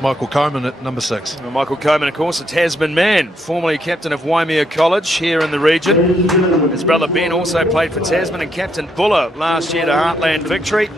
Michael Coleman at number six. Well, Michael Coleman, of course, a Tasman man, formerly captain of Waimea College here in the region. His brother Ben also played for Tasman and captain Buller last year to Heartland victory.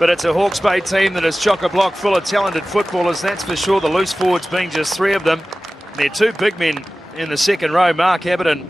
But it's a Hawke's Bay team that is chock-a-block full of talented footballers, that's for sure. The loose forwards being just three of them. They're two big men in the second row, Mark Abbott and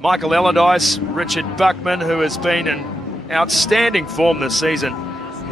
Michael Allardice, Richard Buckman, who has been in outstanding form this season.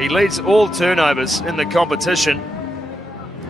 He leads all turnovers in the competition.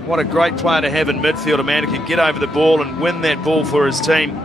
What a great player to have in midfield, a man who can get over the ball and win that ball for his team.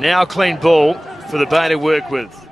Now clean ball for the Bay to work with.